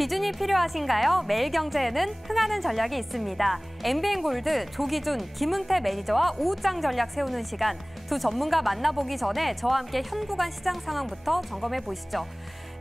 기준이 필요하신가요? 매일경제에는 흥하는 전략이 있습니다. MBN골드 조기준, 김흥태 매니저와 오후장 전략 세우는 시간. 두 전문가 만나보기 전에 저와 함께 현 구간 시장 상황부터 점검해 보시죠.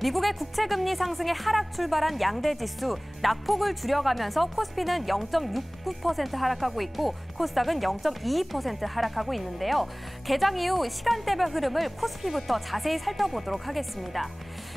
미국의 국채금리 상승에 하락 출발한 양대 지수 낙폭을 줄여가면서 코스피는 0.69% 하락하고 있고 코스닥은 0.22% 하락하고 있는데요. 개장 이후 시간대별 흐름을 코스피부터 자세히 살펴보도록 하겠습니다.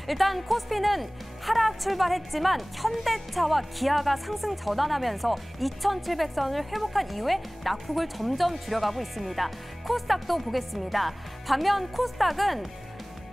일단 코스피는 하락 출발했지만 현대차와 기아가 상승 전환하면서 2,700선을 회복한 이후에 낙폭을 점점 줄여가고 있습니다. 코스닥도 보겠습니다. 반면 코스닥은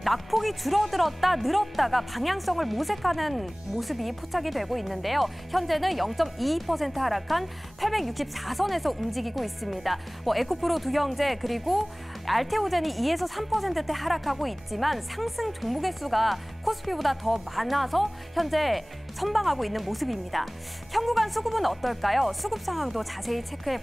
낙폭이 줄어들었다 늘었다가 방향성을 모색하는 모습이 포착이 되고 있는데요. 현재는 0.22% 하락한 864선에서 움직이고 있습니다. 뭐 에코프로 두경제 그리고 알테오젠이 2에서 3%대 하락하고 있지만 상승 종목의 수가 코스피보다 더 많아서 현재 선방하고 있는 모습입니다. 현 구간 수급은 어떨까요? 수급 상황도 자세히 체크해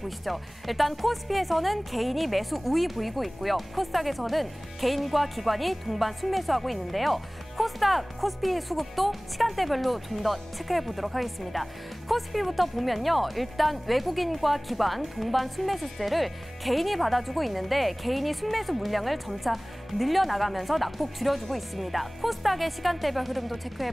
보시죠. 일단 코스피에서는 개인이 매수 우위 보이고 있고요. 코스닥에서는 개인과 기관이 동반 순매수하고 있는데요. 코스닥, 코스피 수급도 시간대별로 좀 더 체크해 보도록 하겠습니다. 코스피부터 보면요. 일단 외국인과 기관 동반 순매수세를 개인이 받아주고 있는데 개인이 순매수 물량을 점차 늘려나가면서 낙폭 줄여주고 있습니다. 코스닥의 시간대별 흐름도 체크해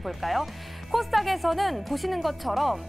볼까요? 코스닥에서는 보시는 것처럼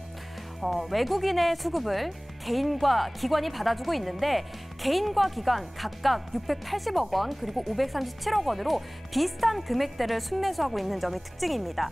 어, 외국인의 수급을 개인과 기관이 받아주고 있는데 개인과 기관 각각 680억 원 그리고 537억 원으로 비슷한 금액대를 순매수하고 있는 점이 특징입니다.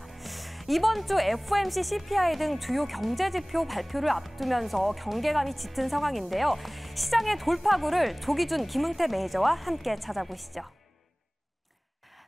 이번 주 FOMC CPI 등 주요 경제 지표 발표를 앞두면서 경계감이 짙은 상황인데요. 시장의 돌파구를 조기준 김흥태 매니저와 함께 찾아보시죠.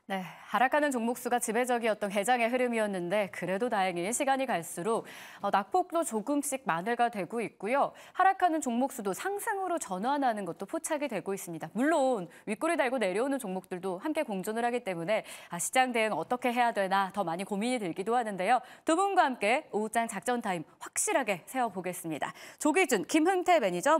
네, 하락하는 종목 수가 지배적이었던 개장의 흐름이었는데 그래도 다행히 시간이 갈수록 어, 낙폭도 조금씩 만회가 되고 있고요. 하락하는 종목 수도 상승으로 전환하는 것도 포착이 되고 있습니다. 물론 윗꼬리 달고 내려오는 종목들도 함께 공존을 하기 때문에 아, 시장 대응 어떻게 해야 되나 더 많이 고민이 들기도 하는데요. 두 분과 함께 오후장 작전 타임 확실하게 세워보겠습니다. 조기준, 김흥태 매니저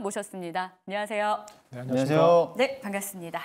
모셨습니다. 안녕하세요. 네, 안녕하세요. 네, 반갑습니다.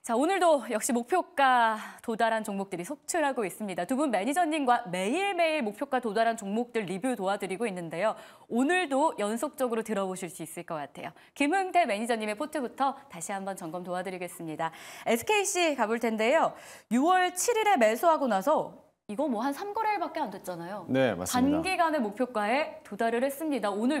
자, 오늘도 역시 목표가 도달한 종목들이 속출하고 있습니다. 두 분 매니저님과 매일매일 목표가 도달한 종목들 리뷰 도와드리고 있는데요. 오늘도 연속적으로 들어보실 수 있을 것 같아요. 김흥태 매니저님의 포트부터 다시 한번 점검 도와드리겠습니다. SKC 가볼 텐데요. 6월 7일에 매수하고 나서 이거 뭐한 3거래일밖에 안 됐잖아요. 네, 맞습니다. 단기간의 목표가에 도달을 했습니다. 오늘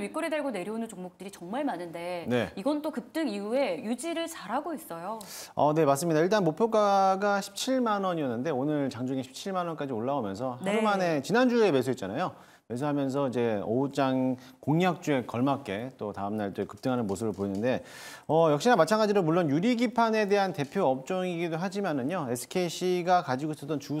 윗꼬리 달고 내려오는 종목들이 정말 많은데 네. 이건 또 급등 이후에 유지를 잘하고 있어요. 어, 네, 맞습니다. 일단 목표가가 17만 원이었는데 오늘 장중에 17만 원까지 올라오면서 하루 네. 만에 지난주에 매수했잖아요. 매수하면서 이제 오후장 공략주에 걸맞게 또 다음날 또 급등하는 모습을 보이는데 어, 역시나 마찬가지로 물론 유리기판에 대한 대표 업종이기도 하지만은요 SKC가 가지고 있었던 주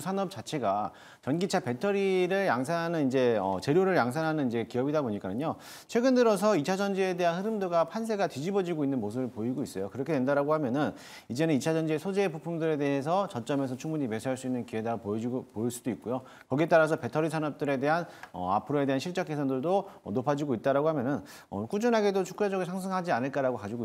산업 자체가 전기차 배터리를 양산하는 이제 어, 재료를 양산하는 이제 기업이다 보니까는요 최근 들어서 2차 전지에 대한 흐름도가 판세가 뒤집어지고 있는 모습을 보이고 있어요. 그렇게 된다라고 하면은 이제는 2차 전지의 소재 부품들에 대해서 저점에서 충분히 매수할 수 있는 기회다 보여지고 보일 수도 있고요. 거기에 따라서 배터리 산업들에 대한 어, 앞으로에 대한 실적 개선들도 어, 높아지고 있다라고 하면은 어, 꾸준하게도 주가적으로 상승하지 않을까라고 가지고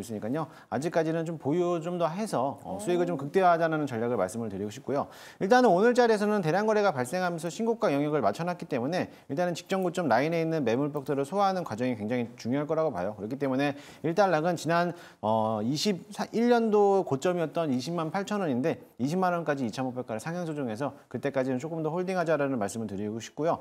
있으니까요. 아직까지는 좀 보유 좀 더 해서 어, 수익을 좀 극대화하자는 전략을 말씀을 드리고 싶고요. 일단은 오늘 자리에서는 대량 거래가 발생하면서 신고가 영역을 맞춰놨기 때문에 일단은 직전 고점 라인에 있는 매물벽들을 소화하는 과정이 굉장히 중요할 거라고 봐요. 그렇기 때문에 일단 락은 지난 어, 21년도 고점이었던 20만 8천 원인데 20만 원까지 2,500가를 상향 조정해서 그때까지는 조금 더 홀딩하자라는 말씀을 드리고 싶고요.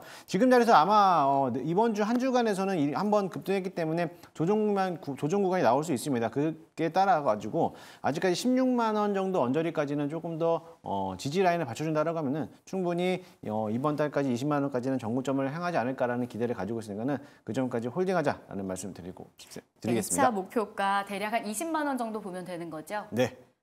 지금 자리에서 아마 어, 이번 주 한 주간에서는 한번 급등했기 때문에 조정 조정 구간이 나올 수 있습니다. 그게 따라 가지고 아직까지 16만 원 정도 언저리까지는 조금 더 어, 지지 라인을 받쳐준다라고 하면은 충분히 어, 이번 달까지 20만 원까지는 정고점을 향하지 않을까라는 기대를 가지고 있으니까는 그 점까지 홀딩하자라는 말씀 드리고 싶- 드리겠습니다. 1차 목표가 대략 한 20만 원 정도 보면 되는 거죠? 네.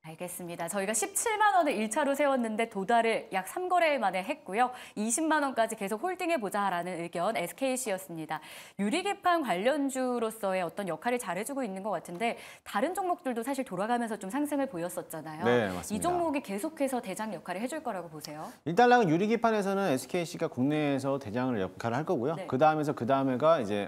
알겠습니다. 저희가 17만 원을 1차로 세웠는데 도달을 약 3거래일 만에 했고요. 20만 원까지 계속 홀딩해 보자라는 의견 SKC였습니다. 유리기판 관련주로서의 어떤 역할을 잘해주고 있는 것 같은데 다른 종목들도 사실 돌아가면서 좀 상승을 보였었잖아요. 네, 맞습니다. 이 종목이 계속해서 대장 역할을 해줄 거라고 보세요. 일단락은 유리기판에서는 SKC가 국내에서 대장을 역할을 할 거고요. 네. 그 다음에서 그 다음에가 이제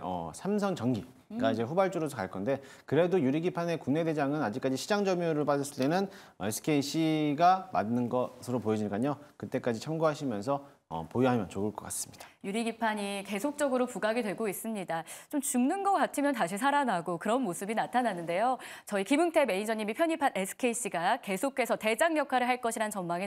어, 삼성 전기. 음. 가 이제 후발주로서 갈 건데 그래도 유리기판의 국내 대장은 아직까지 시장 점유율을 봤을 때는 SKC가 맞는 것으로 보여지니까요. 그때까지 참고하시면서 어, 보유하면 좋을 것 같습니다. 유리기판이 계속적으로 부각이 되고 있습니다. 좀 죽는 것 같으면 다시 살아나고 그런 모습이 나타나는데요. 저희 김흥태 매니저님이 편입한 SKC가 계속해서 대장 역할을 할 것이란 전망이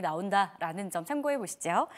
나온다라는 점 참고해 보시죠.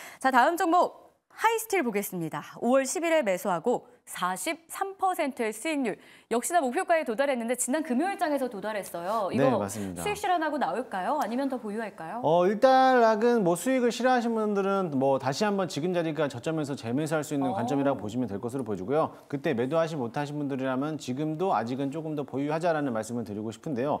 자, 다음 종목 하이스틸 보겠습니다. 5월 10일에 매수하고 43%의 수익률. 역시나 목표가에 도달했는데 지난 금요일장에서 도달했어요. 이거 네, 맞습니다. 수익 실현하고 나올까요? 아니면 더 보유할까요? 어, 일단락은 뭐 수익을 실현하시는 분들은 뭐 다시 한번 지금 자리가 저점에서 재매수할 수 있는 어. 관점이라고 보시면 될 것으로 보여지고요. 그때 매도하지 못하신 분들이라면 지금도 아직은 조금 더 보유하자라는 말씀을 드리고 싶은데요.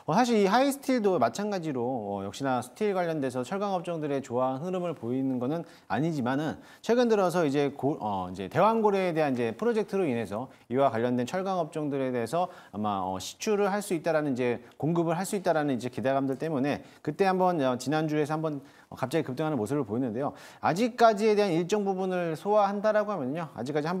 어, 사실 이 하이스틸도 마찬가지로 어, 역시나 스틸 관련돼서 철강 업종들의 좋아한 흐름을 보이는 거는 아니지만은 최근 들어서 이제 고, 어, 이제 대왕고래에 대한 이제 프로젝트로 인해서 이와 관련된 철강 업종들에 대해서 아마 어, 시추를 할 수 있다라는 이제 공급을 할 수 있다라는 이제 기대감들 때문에 그때 한번 어, 지난주에서 한번 어, 갑자기 급등하는 모습을 보이는데요. 아직까지에 대한 일정 부분을 소화한다라고 하면요. 아직까지 한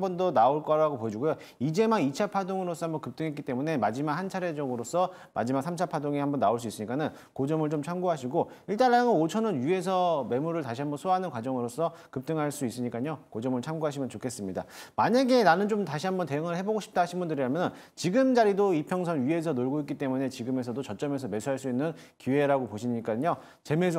번 더 나올 거라고 보여주고요. 이제만 2차 파동으로서 한번 급등했기 때문에 마지막 한 차례적으로서 마지막 3차 파동이 한번 나올 수 있으니까는 그 점을 좀 참고하시고 일단은 5천 원 위에서 매물을 다시 한번 소화하는 과정으로서 급등할 수 있으니까요. 그 점을 참고하시면 좋겠습니다. 만약에 나는 좀 다시 한번 대응을 해보고 싶다 하신 분들이라면 지금 자리도 이평선 위에서 놀고 있기 때문에 지금에서도 저점에서 매수할 수 있는 기회라고 보시니까요. 재매수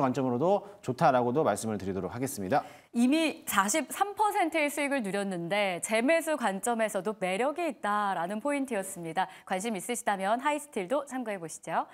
관점으로도 좋다라고도 말씀을 드리도록 하겠습니다. 이미 43%의 수익을 누렸는데 재매수 관점에서도 매력이 있다라는 포인트였습니다. 관심 있으시다면 하이스틸도 참고해 보시죠.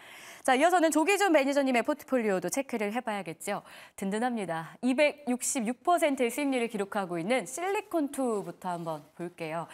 자, 이어서는 조기준 매니저님의 포트폴리오도 체크를 해봐야겠죠. 든든합니다. 266%의 수익률을 기록하고 있는 실리콘2부터 한번 볼게요.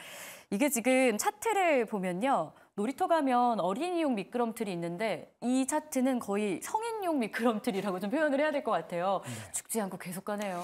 이게 지금 차트를 보면요. 놀이터 가면 어린이용 미끄럼틀이 있는데 이 차트는 거의 성인용 미끄럼틀이라고 좀 표현을 해야 될 것 같아요. 죽지 않고 계속 가네요.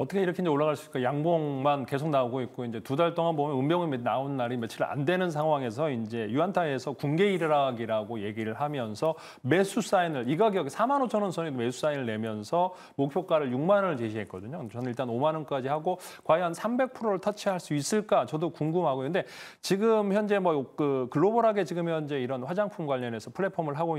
어떻게 이렇게 이제 올라갈 수 있을까? 양봉만 계속 나오고 있고 이제 두 달 동안 보면 운명이 나온 날이 며칠 안 되는 상황에서 이제 유한타에서 군계 일락이라고 얘기를 하면서 매수 사인을 이 가격에 4만 5천 원 선에 매수 사인을 내면서 목표가를 6만 원을 제시했거든요. 저는 일단 5만 원까지 하고 과연 300%를 터치할 수 있을까 저도 궁금하고요. 근데 지금 현재 뭐 그 글로벌하게 지금 현재 이런 화장품 관련해서 플랫폼을 하고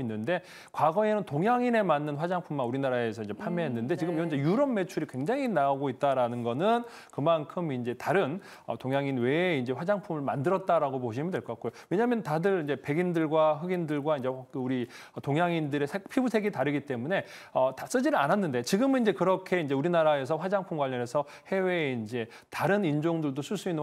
있는데 과거에는 동양인에 맞는 화장품만 우리나라에서 이제 판매했는데 지금 현재 유럽 매출이 굉장히 나오고 있다라는 거는 그만큼 이제 다른 어, 동양인 외에 이제 화장품을 만들었다라고 보시면 될 것 같고요. 왜냐하면 다들 이제 백인들과 흑인들과 이제 그 우리 동양인들의 색, 피부색이 다르기 때문에 어, 다 쓰지를 않았는데 지금은 이제 그렇게 이제 우리나라에서 화장품 관련해서 해외에 이제 다른 인종들도 쓸 수 있는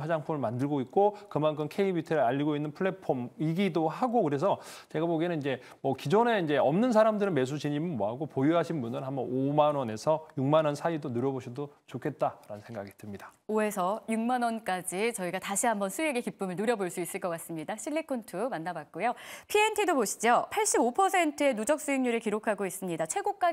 화장품을 만들고 있고 그만큼 K뷰티를 알리고 있는 플랫폼이기도 하고 그래서 제가 보기에는 이제 뭐 기존에 이제 없는 사람들은 매수 진입은 뭐하고 보유하신 분은 한번 5만 원에서 6만 원 사이도 노려보셔도 좋 겠다라는 생각이 듭니다. 5에서 6만 원까지 저희가 다시 한번 수익의 기쁨을 누려볼 수 있을 것 같습니다. 실리콘2 만나봤고요. PNT도 보시죠. 85%의 누적 수익률을 기록하고 있습니다. 최고가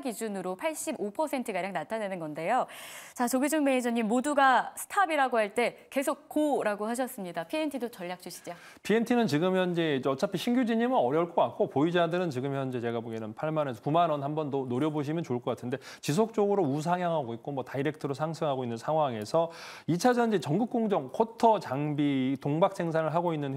기준으로 85%가량 나타내는 건데요. 자, 조기준 매니저님 모두가 스탑이라고 할 때 계속 고라고 하셨습니다. PNT도 전략 주시죠. PNT는 지금 현재 어차피 신규 진입은 어려울 것 같고 보유자들은 지금 현재 제가 보기에는 8만 원에서 9만 원 한 번 더 노려보시면 좋을 것 같은데 지속적으로 우상향하고 있고 뭐 다이렉트로 상 승하고 있는 상황에서 2차 전지 전극 공정 coater 장비 동박 생산을 하고 있는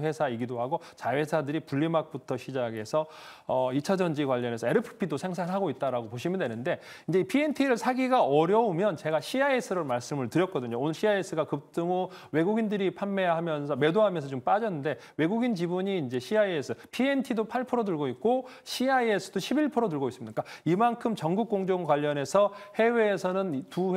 회사이기도 하고 자회사들이 분리막부터 시작해서 어 2차 전지 관련해서 LFP도 생산하고 있다라고 보시면 되는데 이제 PNT를 사기가 어려우면 제가 CIS를 말씀을 드렸거든요. 오늘 CIS가 급등 후 외국인들이 판매하면서 매도하면서 좀 빠졌는데 외국인 지분이 이제 CIS, PNT도 8% 들고 있고 CIS도 11% 들고 있습니다. 그러니까 이만큼 전극 공정 관련해서 해외에서는 이두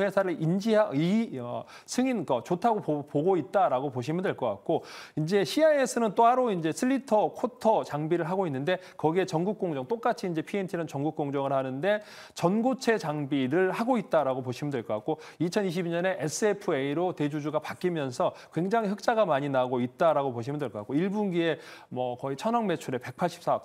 회사를 인지 하이 어, 승인 거 좋다고 보, 고 있다라고 보시면 될 것 같고 이제 CIS는 따로 이제 슬리터, 쿼터 장비를 하고 있는데 거기에 전국 공정 똑같이 이제 PNT는 전국 공정을 하는데 전고체 장비를 하고 있다라고 보시면 될 것 같고 2022년에 SFA로 대주주가 바뀌면서 굉장히 흑자가 많이 나고 있다라고 보시면 될 것 같고 1분기에 뭐 거의 천억 매출에 184억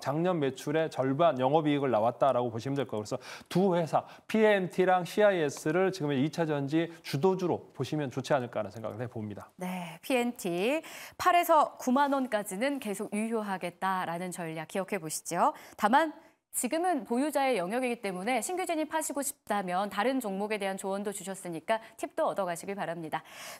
작년 매출의 절반 영업이익을 나왔다라고 보시면 될 것 같고 그래서 두 회사 PNT랑 CIS를 지금 2차 전지 주도주로 보시면 좋지 않을까 하는 생각을 해봅니다. 네, PNT 8에서 9만 원까지는 계속 유효하겠다라는 전략 기억해 보시죠. 다만 지금은 보유자의 영역이기 때문에 신규 진입하시고 싶다면 다른 종목에 대한 조언도 주셨으니까 팁도 얻어가시길 바랍니다.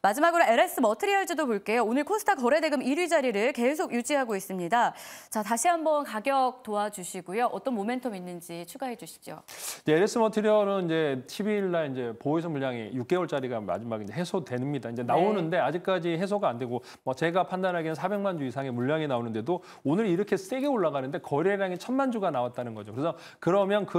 마지막으로 LS 머트리얼즈도 볼게요. 오늘 코스닥 거래대금 1위 자리를 계속 유지하고 있습니다. 자, 다시 한번 가격 도와주시고요. 어떤 모멘텀 있는지 추가해 주시죠. 이제 LS 머티리얼은 이제 12일 날 이제 보유서 물량이 6개월짜리가 마지막 이제 해소됩니다. 이제 나오는데 아직까지 해소가 안 되고 뭐 제가 판단하기에는 400만 주 이상의 물량이 나오는데도 오늘 이렇게 세게 올라가는데 거래량이 1000만 주가 나왔다는 거 죠. 그래서 그러면 그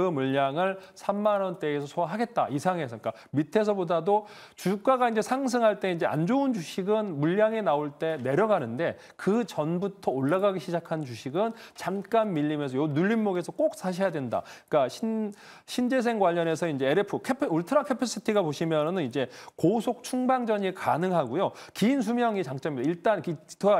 물량을 3만 원대에서 소화하겠다 이상에서 그러니까 밑에서보다도 주가가 이제 상승할 때 이제 안 좋은 주식은 물량이 나올 때 내려가는데 그 전부터 올라가기 시작한 주식은 잠깐 밀리면서 요 눌림목에서 꼭 사셔야 된다. 그러니까 신 신재생 관련해서 이제 LF 캐패, 울트라 커패시터가 보시면은 이제 고속 충방전이 가능하고요. 긴 수명이 장점입니다. 일단 기타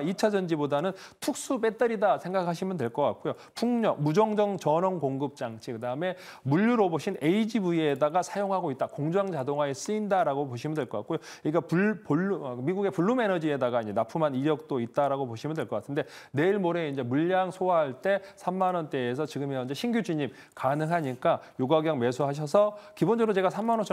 2차 전지보다는 특수 배터리다 생각하시면 될 것 같고요. 풍력, 무정전 전원 공급 장치, 그다음에 물류 로봇인 AGV에다가 사용하고 있다. 공장 자동화에 쓰인다라고 보시면 될 것 같고요. 그러니까 불, 볼루, 어, 미국의 블룸 에너지에다가 이제 납품한 이력도 있다라고 보시면 될 것 같은데 내일 모레 이제 물량 소화할 때 3만 원대에서 지금 현재 신규 진입 가능하니까 요 가격 매수하셔서 기본적으로 제가 3만 5천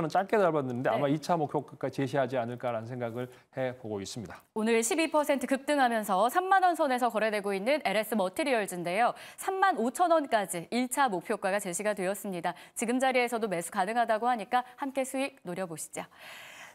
원 짧게 잡았는데 아마 네. 2차 목표가까지 제시하지 않을까라는 생각을 해보고 있습니다. 오늘 12% 급등하면서 3만 원 선에서 거래되고 있는 LS 머티리얼즈인데요. 3만 5천 원까지 1차 목표가가 제시가 되었습니다. 지금 자리에서도 매수 가능하다고 하니까 함께 수익 노려보시죠.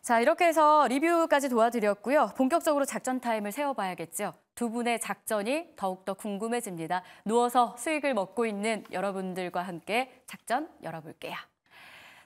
자, 이렇게 해서 리뷰까지 도와드렸고요. 본격적으로 작전 타임을 세워봐야겠죠. 두 분의 작전이 더욱더 궁금해집니다. 누워서 수익을 먹고 있는 여러분들과 함께 작전 열어볼게요.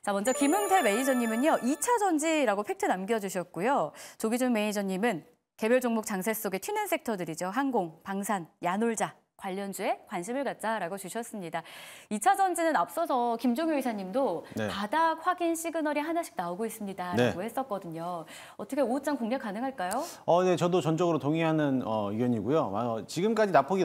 자, 먼저 김흥태 매니저님은요, 2차 전지라고 팩트 남겨주셨고요. 조기준 매니저님은 개별 종목 장세 속에 튀는 섹터들이죠. 항공, 방산, 야놀자. 관련주에 관심을 갖자라고 주셨습니다. 2차 전지는 앞서서 김종효 이사님도 네. 바닥 확인 시그널이 하나씩 나오고 있습니다라고 네. 했었거든요. 어떻게 오후장 공략 가능할까요? 어, 네, 저도 전적으로 동의하는 어, 의견이고요. 어, 지금까지 낙폭이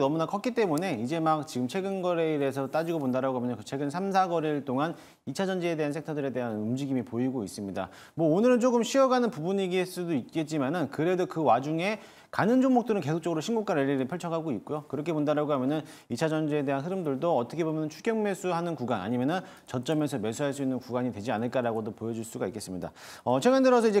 너무나 컸기 때문에 이제 막 지금 최근 거래일에서 따지고 본다라고 하면 그 최근 3, 4거래일 동안 2차 전지에 대한 섹터들에 대한 움직임이 보이고 있습니다. 뭐 오늘은 조금 쉬어가는 부분이길 수도 있겠지만은 그래도 그 와중에 가는 종목들은 계속적으로 신고가 랠리를 펼쳐가고 있고요. 그렇게 본다라고 하면은 2차 전지에 대한 흐름들도 어떻게 보면 추격 매수하는 구간 아니면은 저점에서 매수할 수 있는 구간이 되지 않을까라고도 보여줄 수가 있겠습니다. 어, 최근 들어서 이제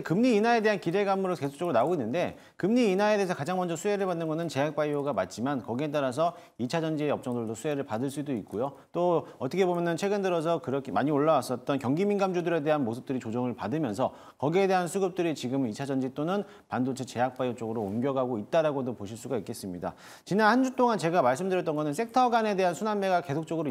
금리 인하에 대한 기대감으로 계속적으로 나오고 있는데 금리 인하에 대해서 가장 먼저 수혜를 받는 거는 제약바이오가 맞지만 거기에 따라서 2차 전지의 업종들도 수혜를 받을 수도 있고요. 또 어떻게 보면은 최근 들어서 그렇게 많이 올라왔었던 경기 민감주들에 대한 모습들이 조정을 받으면서 거기에 대한 수급들이 지금은 2차 전지 또는 반도체 제약바이오 쪽으로 옮겨가 고 있다라고도 보실 수가 있겠습니다. 지난 한 주 동안 제가 말씀드렸던 거는 섹터 간에 대한 순환매가 계속적으로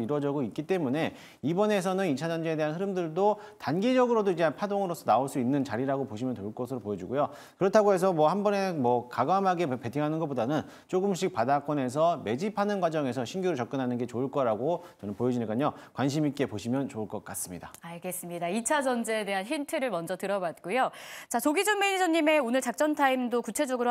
이루어지고 있기 때문에 이번에서는 2차 전지에 대한 흐름들도 단기적으로도 이제 파동으로서 나올 수 있는 자리라고 보시면 될 것으로 보여지고요. 그렇다고 해서 뭐 한 번에 뭐 가감하게 베팅하는 것보다는 조금씩 바닥권에서 매집하는 과정에서 신규로 접근하는 게 좋을 거라고 저는 보여지니까요. 관심 있게 보시면 좋을 것 같습니다. 알겠습니다. 2차 전지에 대한 힌트를 먼저 들어봤고요. 자, 조기준 매니저님의 오늘 작전 타임도 구체적으로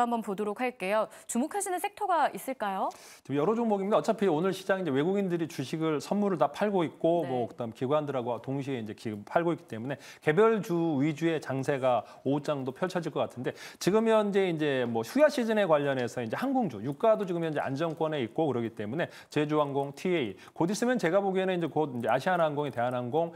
한번 보도록 할게요. 주목하시는 섹터가 있을까요? 여러 종목입니다. 어차피 오늘 시장 이제 외국인들이 주식을 선물을 다 팔고 있고 네. 뭐 그다음 기관들하고 동시에 이제 지금 팔고 있기 때문에 개별 주 위주의 장세가 오후장도 펼쳐질 것 같은데 지금 현재 이제 뭐 휴야 시즌에 관련해서 이제 항공주 유가도 지금 현재 안정권에 있고 그러기 때문에 제주항공, TA 곧 있으면 제가 보기에는 이제 곧 이제 아시아나항공이 대한항공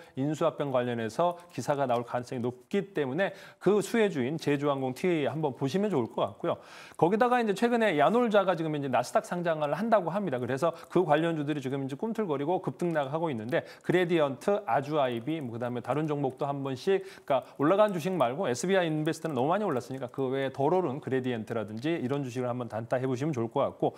인수합병 관련해서 기사가 나올 가능성이 높기 때문에 그 수혜주인 제주항공, 티웨이 한번 보시면 좋을 것 같고요. 거기 다가 이제 최근에 야놀자가 지금 이제 나스닥 상장을 한다고 합니다. 그래서 그 관련주들이 지금 이제 꿈틀거리고 급등락하고 있는데 그레디언트, 아주아이비, 뭐 그다음에 다른 종목도 한 번씩 그러니까 올라간 주식 말고 SBI 인베스트는 너무 많이 올랐으니까 그 외에 덜 오른 그레디언트라든지 이런 주식을 한번 단타해 보시면 좋을 것 같고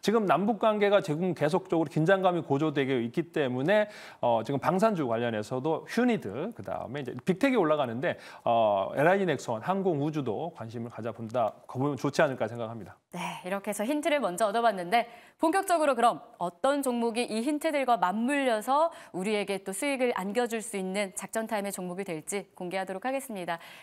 지금 남북 관계가 지금 계속적으로 긴장감이 고조되고 있기 때문에 어, 지금 방산주 관련해서도 휴니드 그다음에 이제 빅텍이 올라가는데 어, LIG 넥선, 항공 우주도 관심을 가져본다. 보면 좋지 않을까 생각 합니다. 네, 이렇게 해서 힌트를 먼저 얻어봤는데 본격적으로 그럼 어떤 종목이 이 힌트들과 맞물려서 우리에게 또 수익을 안겨줄 수 있는 작전 타임의 종목이 될지 공개하도록 하겠습니다.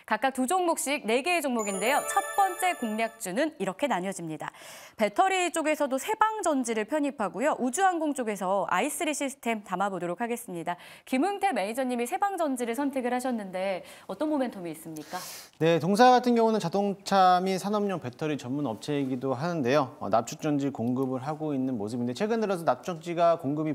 각각 두 종목씩 네 개의 종목인데요. 첫 번째 공략주는 이렇게 나뉘어집니다. 배터리 쪽에서도 세방전지를 편입하고요. 우주항공 쪽에서 i3 시스템 담아보도록 하겠습니다. 김흥태 매니저님이 세방전지를 선택을 하셨는데 어떤 모멘텀이 있습니까? 네, 동사 같은 경우는 자동차 및 산업용 배터리 전문 업체이기 도 있기도 하는데요. 어, 납축전지 공급을 하고 있는 모습인데 최근 들어서 납축전지가 공급이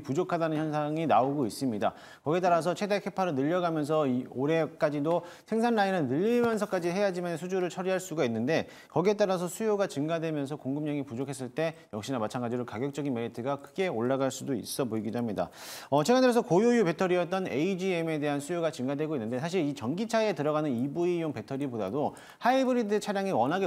부족하다는 현상이 나오고 있습니다. 거기에 따라서 최대 캐파를 늘려가면서 이 올해까지도 생산 라인을 늘리면서까지 해야지만 수주를 처리할 수가 있는데 거기에 따라서 수요가 증가되면서 공급량이 부족했을 때 역시나 마찬가지로 가격적인 메리트가 크게 올라갈 수도 있어 보이기도 합니다. 어, 최근 들어서 고효율 배터리였던 AGM에 대한 수요가 증가되고 있는데 사실 이 전기차에 들어가는 EV용 배터리보다도 하이브리드 차량이 워낙에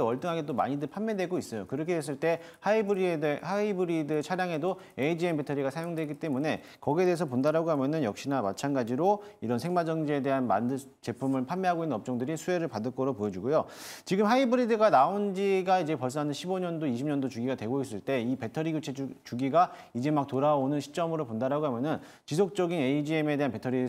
월등하게 또 많이들 판매되고 있어요. 그렇게 됐을 때 하이브리드, 하이브리드 차량에도 AGM 배터리가 사용되기 때문에 거기에 대해서 본다라고 하면은 역시나 마찬가지로 이런 생마정지에 대한 만드 제품을 판매하고 있는 업종들이 수혜를 받을 거로 보여주고요. 지금 하이브리드가 나온 지가 이제 벌써 한 15년도, 20년도 주기가 되고 있을 때 이 배터리 교체 주, 주기가 이제 막 돌아오는 시점으로 본다라고 하면은 지속적인 AGM에 대한 배터리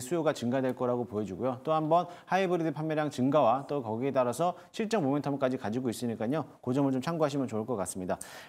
수요가 증가될 거라고 보여주고요. 또 한번 하이브리드 판매량 증가와 또 거기에 따라서 실적 모멘텀까지 가지고 있으니까요. 그 점을 좀 참고하시면 좋을 것 같습니다.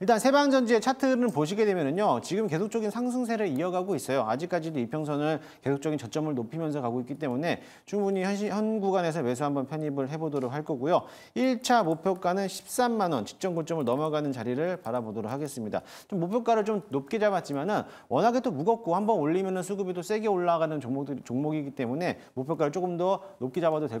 일단 세방전지의 차트를 보시게 되면은요. 지금 계속적인 상승세를 이어가고 있어요. 아직까지도 이평선을 계속적인 저점을 높이면서 가고 있기 때문에 충분히 현, 시, 현 구간에서 매수 한번 편입을 해보도록 할 거고요. 1차 목표가는 13만 원, 직전 고점을 넘어가는 자리를 바라보도록 하겠습니다. 좀 목표가를 좀 높게 잡았지만은 워낙에 또 무겁고 한번 올리면은 수급이 또 세게 올라가는 종목들, 종목이기 때문에 목표가를 조금 더 높게 잡아도 될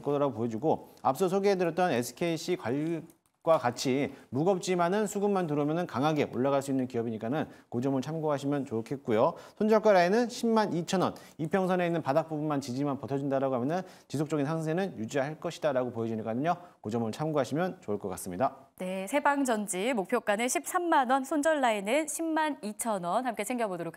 거라고 보여주고 앞서 소개해드렸던 SKC 관리 과 같이 무겁지만은 수급만 들어오면 강하게 올라갈 수 있는 기업이니까는 그 점을 참고하시면 좋겠고요. 손절가 라인은 10만 2천 원. 이평선에 있는 바닥 부분만 지지만 버텨준다라고 하면은 지속적인 상승세는 유지할 것이다라고 보여지니까요. 그 점을 참고하시면 좋을 것 같습니다. 네, 세방전지 목표가는 13만 원, 손절 라인은 10만 2천 원 함께 챙겨보도록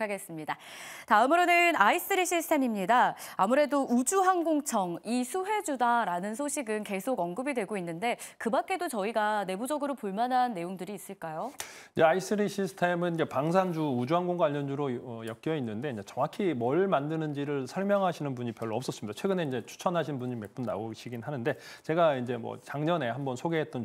하겠습니다. 다음으로는 아이스리 시스템입니다. 아무래도 우주항공청 이 수혜주다라는 소식은 계속 언급이 되고 있는데 그 밖에도 저희가 내부적으로 볼 만한 내용들이 있을까요? 이제 아이스리 시스템은 이제 방산주 우주항공 관련주로 어, 엮여 있는데 정확히 뭘 만드는지를 설명하시는 분이 별로 없었습니다. 최근에 이제 추천하신 분이 몇 분 나오시긴 하는데 제가 이제 뭐 작년에 한번 소개했던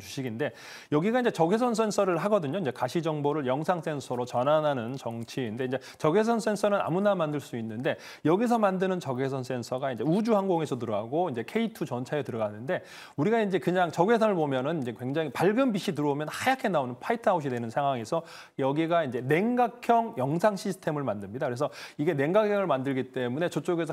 주식인데 여기가 이제 적외선 센서를 하거든요. 이제 가시 정보를 영상 센서로 전환하는 장치인데 이제 적외선 센서는 아무나 만들 수 있는데 여기서 만드는 적외선 센서가 이제 우주 항공에서 들어가고 이제 K2 전차에 들어가는데 우리가 이제 그냥 적외선을 보면은 이제 굉장히 밝은 빛이 들어오면 하얗게 나오는 화이트 아웃이 되는 상황에서 여기가 이제 냉각형 영상 시스템을 만듭니다. 그래서 이게 냉각형을 만들기 때문에 저쪽에서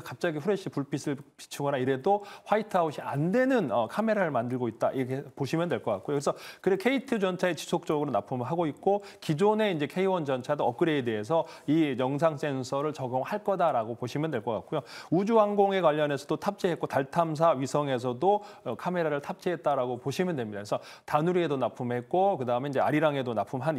갑자기 후레쉬 불빛을 비추거나 이래도 화이트 아웃이 안 되는 어, 카메라를 만들고 있다 이렇게 보시면 될 것 같고요. 그래서 그래 K2 전차에 지속적으로 납품을 하고 있고 기존의 이제 K1 전차도 업그레이드해서 이 영상 센서를 적용할 거다라고 보시면 될 것 같고요. 우주항공에 관련해서도 탑재했고 달 탐사 위성에서도 어, 카메라를 탑재했다라고 보시면 됩니다. 그래서 다누리에도 납품했고 그다음에 이제 아리랑에도 납품한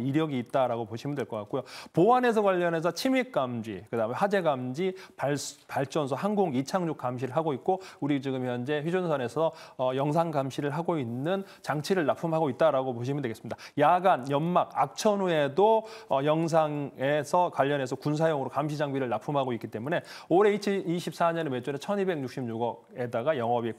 이력이 있다라고 보시면 될 것 같고요. 보안에서 관련해서 침입 감지, 그다음에 화재 감지, 발, 발전소, 항공 이착륙 감시를 하고 있고 우리 지금 현재 휴전선에서 어, 영상 감시를 하고 있는 장치를 납품하고 있다라고 보시면 되겠습니다. 야간, 연막, 악천 후에도 어, 영상에서 관련해서 군사용으로 감시 장비를 납품하고 있기 때문에 올해 2024년에 매출에 1,266억에다가 영업이익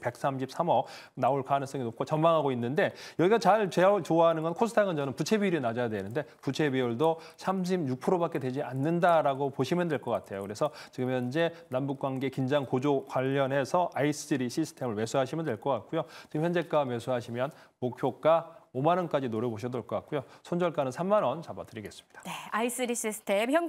133억 나올 가능성이 높고 전망하고 있는데 여기가 잘 좋아하는 건 코스닥은 저는 부채 비율이 낮아야 되는데 부채 비율도 36%밖에 되지 않는다라고 보시면 될 것 같아요. 그래서 지금 현재 남북 관계 긴장 고조 관련해서 i3 시스템을 매수하시면 될 것 같고요. 지금 현재가 매수하시면 목표가 5만 원까지 노려보셔도 될 것 같고요. 손절가는 3만 원 잡아드리겠습니다. 네, 아이쓰리시스템 현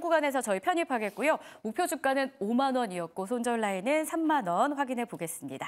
구간에서 저희 편입하겠고요. 목표 주가는 5만 원이었고 손절 라인은 3만 원 확인해 보겠습니다.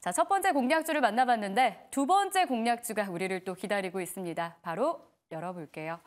자, 첫 번째 공략주를 만나봤는데 두 번째 공략주가 우리를 또 기다리고 있습니다. 바로 열어볼게요.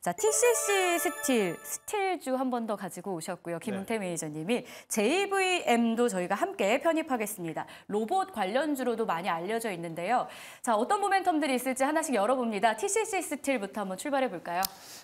자, TCC 스틸, 스틸주 한 번 더 가지고 오셨고요. 김흥태 매니저님이 JVM도 저희가 함께 편입하겠습니다. 로봇 관련주로도 많이 알려져 있는데요. 자, 어떤 모멘텀들이 있을지 하나씩 열어봅니다. TCC 스틸부터 한번 출발해 볼까요?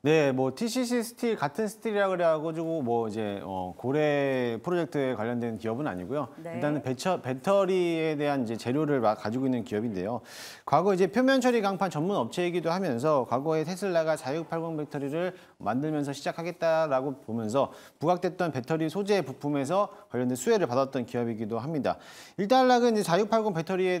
네, 뭐 TCC 스틸 같은 스틸이라 그래가지고 뭐 이제 어, 고래 프로젝트에 관련된 기업은 아니고요. 네. 일단은 배처, 배터리에 대한 이제 재료를 막 가지고 있는 기업인데요. 과거 이제 표면 처리 강판 전문 업체이기도 하면서 과거에 테슬라가 4680 배터리를 만들면서 시작하겠다라고 보면서 부각됐던 배터리 소재 부품에서 관련된 수혜를 받았던 기업이기도 합니다. 일단락은 이제 4680 배터리에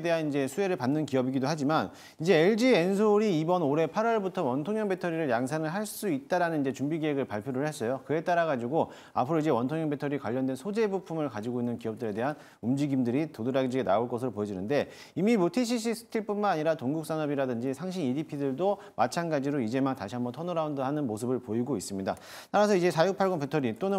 대한 이제 수혜를 받는 기업이기도 하지만 이제 LG 엔솔이 이번 올해 8월부터 원통형 배터리를 양산을 할 수 있다라는 이제 준비 계획을 발표를 했어요. 그에 따라 가지고 앞으로 이제 원통형 배터리 관련된 소재 부품을 가지고 있는 기업들에 대한 움직임들이 도드라지게 나올 것으로 보여지는데 이미 뭐 TCC 스틸뿐만 아니라 동국산업이라든지 상신 EDP들도 마찬가지로 이제만 다시 한번 턴어라운드하는 모습을 보이고 있습니다. 따라서 이제 4680 배터리 또는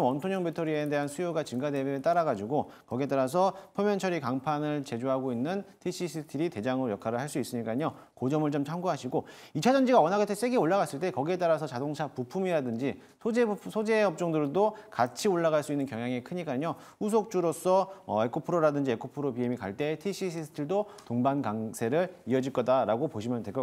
원통형 배터리에 대한 수요가 증가 됨에 따라 가지고 거기에 따라서 표면 처리 강판을 제조하고 있는 TCC 스틸이 대장으로 역할을 할 수 있으니까요. 그 점을 좀 참고하시고 2차 전지가 워낙에 세게 올라갔을 때 거기에 따라서 자동차 부품이라든지 소재 부품, 소재 업종들도 같이 올라갈 수 있는 경향이 크니까요. 후속주로서 어, 에코프로라든지 에코프로 BM이 갈 때 TCC 스틸도 동반 강세를 이어질 거다라고 보시면 될 것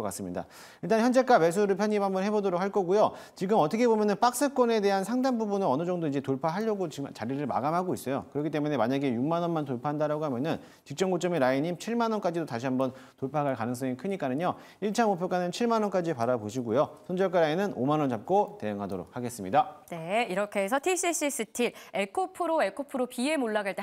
같습니다. 일단 현재가 매수를 편입 한번 해보도록 할 거고요. 지금 어떻게 보면은 박스권에 대한 상단 부분을 어느 정도 이제 돌파하려고 지금 자리를 마감하고 있어요. 그렇기 때문에 만약에 6만 원만 돌파한다라고 하면은 직전 고점의 라인인 7만 원까지도 다시 한번 돌파할 가능성이 크니까는요. 1차 목표가는 7만 원까지 바라보시고요. 손절가 라인은 5만 원 잡고 대응하도록 하겠습니다. 네, 이렇게 해서 TCC 스틸, 에코프로, 에코프로 BM 올라갈 때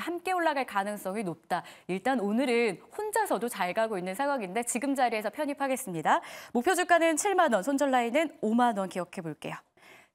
함께 올라갈 가능성이 높다. 일단 오늘은 혼자서도 잘 가고 있는 상황인데 지금 자리에서 편입하겠습니다. 목표 주가는 7만 원, 손절 라인은 5만 원 기억해 볼게요.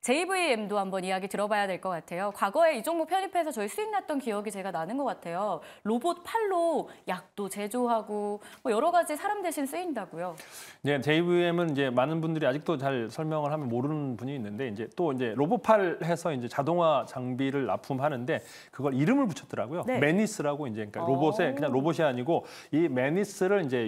JVM도 한번 이야기 들어봐야 될 것 같아요. 과거에 이 종목 편입해서 저희 수익 났던 기억이 제가 나는 것 같아요. 로봇 팔로 약도 제조하고 뭐 여러 가지 사람 대신 쓰인다고요. 이제 JVM은 이제 많은 분들이 아직도 잘 설명을 하면 모르는 분이 있는데 이제 또 이제 로봇 팔 해서 이제 자동화 장비를 납품하는데 그걸 이름을 붙였더라고요. 네. 매니스라고 이제 그러니까 로봇에 오. 그냥 로봇이 아니고 이 매니스를 이제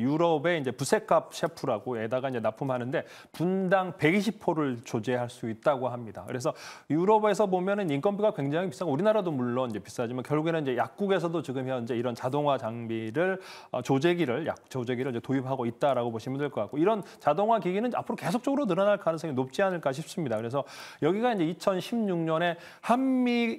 유럽의 이제 부세캅 셰프라고 에다가 이제 납품하는데 분당 120호를 조제할 수 있다고 합니다. 그래서 유럽에서 보면은 인건비가 굉장히 비싸고 우리나라도 물론 이제 비싸지만 결국에는 이제 약국에서도 지금 현재 이런 자동화 장비를 어, 조제기를 약 조제기를 이제 도입하고 있다라고 보시면 될 것 같고 이런 자동화 기기는 앞으로 계속적으로 늘어날 가능성이 높지 않을까 싶습니다. 그래서 여기가 이제 2016년에 한미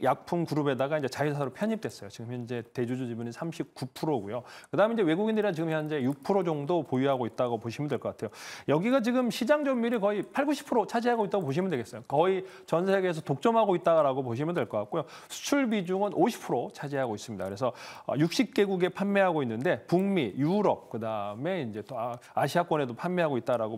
약품 그룹에다가 이제 자회사로 편입됐어요. 지금 현재 대주주 지분이 39%고요. 그다음에 이제 외국인들이 지금 현재 6% 정도 보유하고 있다고 보시면 될 것 같아요. 여기가 지금 시장 점유율이 거의 8, 90% 차지하고 있다고 보시면 되겠어요. 거의 전 세계에서 독점하고 있다라고 보시면 될 것 같고요. 수출 비중은 50% 차지하고 있습니다. 그래서 60개국에 판매하고 있는데 북미, 유럽, 그다음에 이제 또 아- 아시아권에도 판매하고 있다라고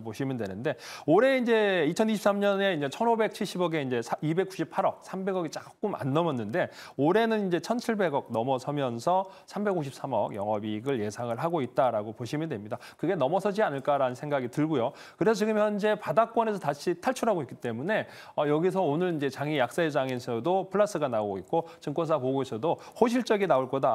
보시면 되는데 올해 이제 2023년에 이제 1,570억에 이제 298억, 300억이 조금 안 넘었는데 올해는 이제 1,700억 넘어서면서 353억 영업이익을 예상을 하고 있다라고 보시면 됩니다. 그게 넘어서지 않을까라는 생각이 들고요. 그래서 지금 현재 바닥권에서 다시 탈출하고 있기 때문에 어, 여기서 오늘 이제 장이 약세장에서도 플러스가 나오고 있고 증권사 보고서도 호실적이 나올 거다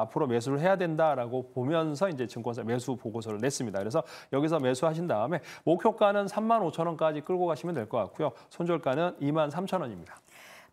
앞으로 매수를 해야 된다라고 보면서 이제 증권사 매수 보고서를 냈습니다. 그래서 여기서 매수하신 다음에 목표가는 3만 5천 원까지 끌고 가시면 될 것 같고요. 손절가는 2만 3천 원입니다.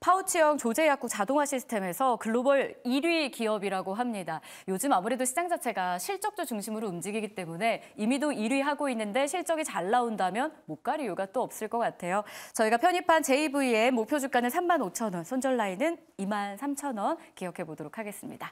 파우치형 조제 약국 자동화 시스템에서 글로벌 1위 기업이라고 합니다. 요즘 아무래도 시장 자체가 실적주 중심으로 움직이기 때문에 이미도 1위 하고 있는데 실적이 잘 나온다면 못 갈 이유가 또 없을 것 같아요. 저희가 편입한 JVM 목표 주가는 3만 5천 원, 손절 라인은 2만 3천 원 기억해 보도록 하겠습니다.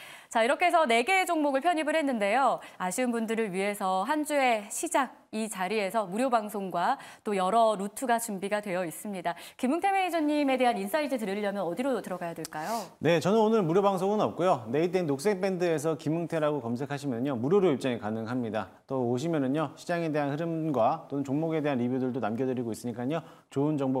자, 이렇게 해서 4개의 종목을 편입을 했는데요. 아쉬운 분들을 위해서 한 주의 시작 이 자리에서 무료 방송과 또 여러 루트가 준비가 되어 있습니다. 김흥태 매니저님에 대한 insight 들으려면 어디로 들어가야 될까요? 네, 저는 오늘 무료 방송은 없고요. 네이땡 녹색밴드에서 김흥태라고 검색하시면요. 무료로 입장이 가능합니다. 또 오시면은요. 시장에 대한 흐름과 또는 종목에 대한 리뷰들도 남겨드리고 있으니까요. 좋은 정보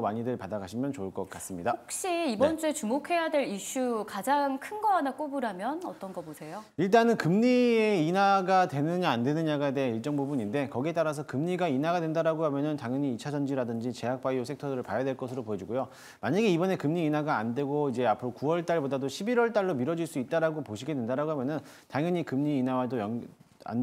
많이들 받아가시면 좋을 것 같습니다. 혹시 이번 주에 주목해야 될 이슈 가장 큰 거 하나 꼽으라면 어떤 거 보세요? 일단은 금리의 인하가 되느냐 안 되느냐가 대한 일정 부분인데 거기에 따라서 금리가 인하가 된다라고 하면은 당연히 2차 전지라든지 제약 바이오 섹터들을 봐야 될 것으로 보여지고요. 만약에 이번에 금리 인하가 안 되고 이제 앞으로 9월 달보다도 11월 달로 미뤄질 수 있다라고 보시게 된다라고 하면은 당연히 금리 인하와도 연, 안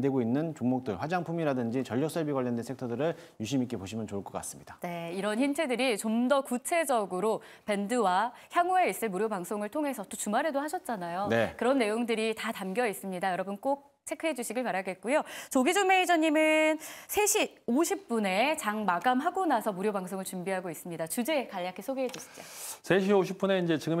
되고 있는 종목들, 화장품이라든지 전력 설비 관련된 섹터들을 유심 있게 보시면 좋을 것 같습니다. 네, 이런 힌트들이 좀 더 구체적으로 밴드와 향후에 있을 무료 방송을 통해서 또 주말에도 하셨잖아요. 네. 그런 내용들이 다 담겨 있습니다. 여러분 꼭 체크해 주시길 바라겠고요. 조기준 매니저님은 3시 50분에 장 마감하고 나서 무료 방송을 준비하고 있습니다. 주제 간략히 소개해 주시죠. 3시 50분에 이제 지금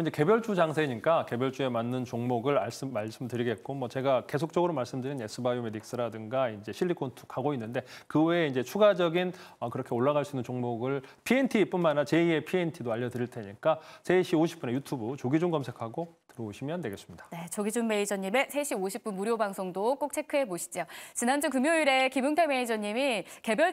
이제 개별주 장세니까 개별주에 맞는 종목을 말씀, 말씀드리겠고 뭐 제가 계속적으로 말씀드린 S바이오메딕스라든가 이제 실리콘투 가고 있는데 그 외에 이제 추가적인 어, 그렇게 올라갈 수 있는 종목을 PNT뿐만 아니라 제2의 PNT도 알려드릴 테니까 3시 50분에 유튜브 조기준 검색하고 들어오시면 되겠습니다. 네, 조기준 매니저님의 3시 50분 무료 방송도 꼭 체크해 보시죠. 지난주 금요일에 김웅태 매니저님이 개별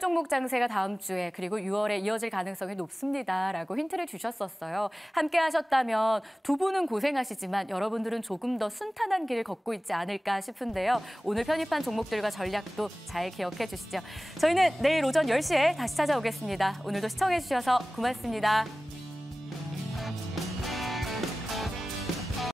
종목 장세가 다음 주에 그리고 6월에 이어질 가능성이 높습니다라고 힌트를 주셨었어요. 함께 하셨다면 두 분은 고생하시지만 여러분들은 조금 더 순탄한 길을 걷고 있지 않을까 싶은데요. 오늘 편입한 종목들과 전략도 잘 기억해 주시죠. 저희는 내일 오전 10시에 다시 찾아오겠습니다. 오늘도 시청해 주셔서 고맙습니다.